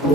Face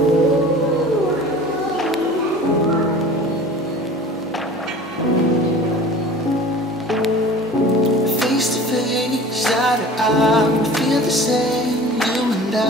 to face, eye to eye, we feel the same, you and I.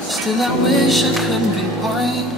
Still, I wish I could rewind.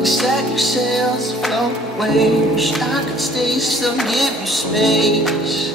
It's like your sails float away. Wish I could stay, still give you space.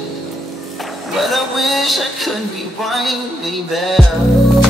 But I wish I could rewind, baby.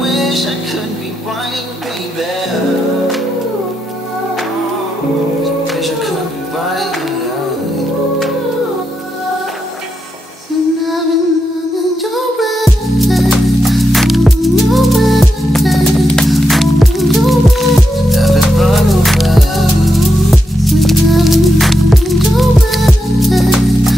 Wish I could be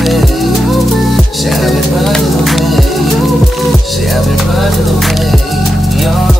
See, I've been running away. See, I've been running away. Yeah.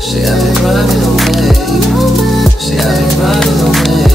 See, I've been running away. Running away.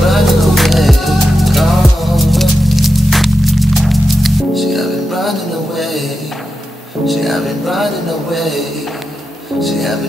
Running away. Oh. Running away. Running away.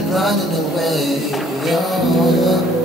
Running away.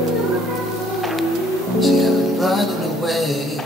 Running away.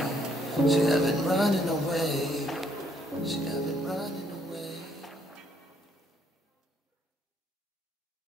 See, I've been running away.